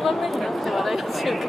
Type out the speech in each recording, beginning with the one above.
番目になって話題の瞬間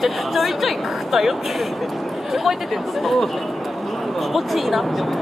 じゃちょいちょい偏ってるんで。聞こえててずっと心地いいな。って思う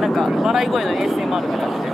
なんか笑い声の ASMR が感じて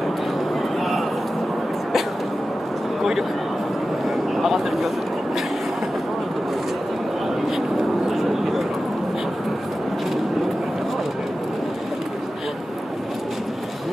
語彙力上がってる。気がする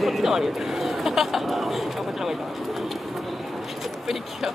こっちでもある。よこっちの方がいいかなプリキュア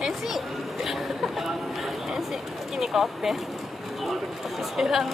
変身変身木に変わって知らん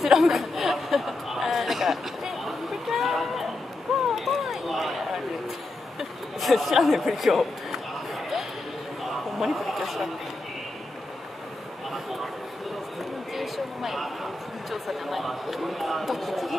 知らんかあだから「プリキュアゴー来い!」知らんねんプリキュアほんまにプリキュア知らんねん緊張の前に緊張さじゃないドキドキ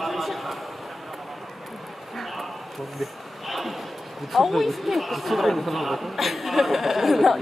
青いステー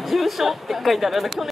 重症って書いてある